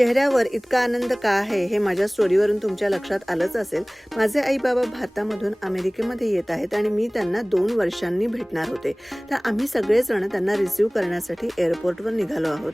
चेहऱ्यावर इतका आनंद का आहे हे माझ्या स्टोरीवरून तुमच्या लक्षात आलंच असेल. माझे आई बाबा भारतामधून अमेरिकेमध्ये येत आहेत आणि मी त्यांना दोन वर्षांनी भेटणार होते. तर आम्ही सगळेजण त्यांना रिसिव्ह करण्यासाठी एअरपोर्टवर निघालो आहोत.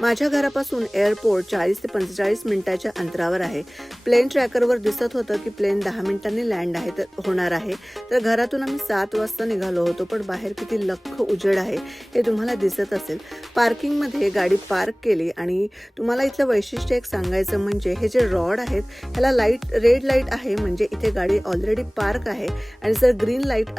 माझ्या घरापासून एअरपोर्ट चाळीस ते पंचेचाळीस मिनिटाच्या अंतरावर आहे. प्लेन ट्रॅकरवर दिसत होतं की प्लेन दहा मिनिटांनी लँड आहे तर होणार आहे. तर घरातून आम्ही सात वाजता निघालो होतो पण बाहेर किती लख उजेड आहे हे तुम्हाला दिसत असेल. पार्किंगमध्ये गाडी पार्क केली आणि तुम्हाला इथलं वैशिष्ट्य एक सांगायचं म्हणजे हे जे रॉड आहेत ह्याला लाइट रेड लाइट आहे म्हणजे इथे गाडी ऑलरेडी पार्क आहे आणि जर ग्रीन लाइट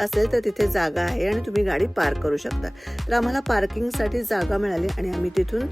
असेल तर तिथे जागा आहे आणि तुम्ही गाडी पार्क करू शकता. तर आम्हाला पार्किंगसाठी जागा मिळाली आणि आम्ही तिथून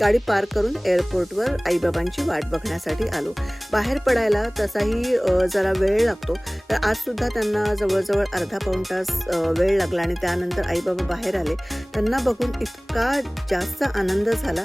गाडी पार्क करून एअरपोर्टवर आईबाबांची वाट बघण्यासाठी आलो. बाहेर पडायला तसाही जरा वेळ लागतो. तर आजसुद्धा त्यांना जवळजवळ अर्धा पाऊण तास वेळ लागला आणि त्यानंतर आईबाबा बाहेर आले. त्यांना बघून इतका जास्त आनंद झाला.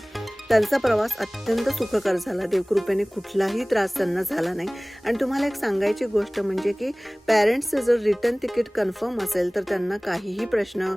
त्यांचा प्रवास अत्यंत सुखकर झाला. देवकृपेने कुठलाही त्रास त्यांना झाला नाही. आणि तुम्हाला एक सांगायची गोष्ट म्हणजे की पॅरेंट्सचं जर रिटर्न तिकीट कन्फर्म असेल तर त्यांना काहीही प्रश्न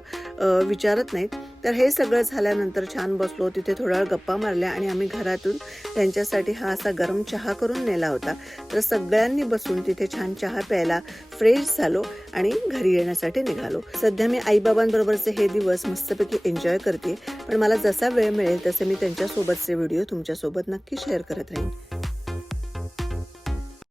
विचारत नाहीत. तर हे सगळं झाल्यानंतर छान बसलो. तिथे थोडा वेळ गप्पा मारल्या आणि आम्ही घरातून त्यांच्यासाठी हा असा गरम चहा करून नेला होता. तर सगळ्यांनी बसून तिथे छान चहा प्यायला फ्रेश झालो आणि घरी येण्यासाठी निघालो. सध्या मी आईबाबांबरोबरचे हे दिवस मस्तपैकी एन्जॉय करते पण मला जसा वेळ मिळेल तसे मी त्यांच्यासोबतचे व्हिडिओ तुमच्यासोबत नक्की शेअर करत राहीन.